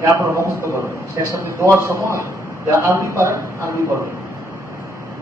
এ আপনারা মুখস্থ করবেন শেষ আপনি দোয়ার সময় যা আরবি পারেন আরবি পড়বেন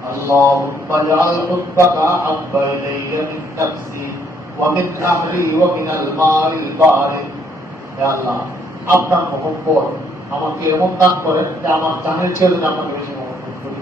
اللهم اجعل حبك احب الي من نفسي ومن اهلي ومن المال البارد يا الله আপনার মহব্বত আমাকে এমন দান করেন যে আমার জানের ছেলে আপনাকে বেশি মহব্বত করি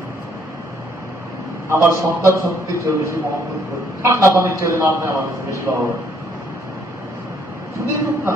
আমার সন্তান শক্তি চেয়ে বেশি মহব্বত করি ঠান্ডা পানির ছেলে না আপনি আমার কাছে বেশি ভালো শুধু এটুক না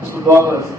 শুধু দোয়া করেছে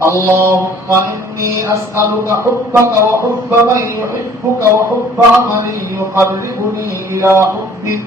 اللهم إني أسألك حبك وحب من يحبك وحب عمل يقربني إلى حبك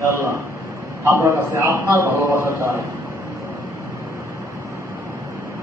يا الله আপনার কাছে আপনার ভালোবাসা চাই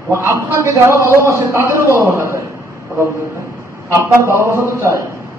ও আপনাকে যারা ভালোবাসে তাদেরও ভালোবাসা চাই কথা বুঝলেন না? আপনার ভালোবাসা তো চাই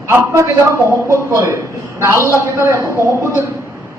আপনাকে যারা মহব্বত করে না আল্লাহকে তারা এত মহব্বতের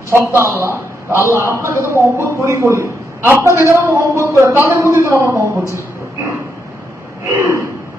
সত্তা আল্লাহ তা আল্লাহ আপনাকে তো মহব্বত করি করি আপনাকে যারা মহব্বত করে তাদের আমার মহব্বত।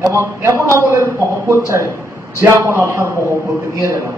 এবং এমন আমলের মহব্বত চাই যে আমল আপনার মহব্বত নিয়ে গেলাম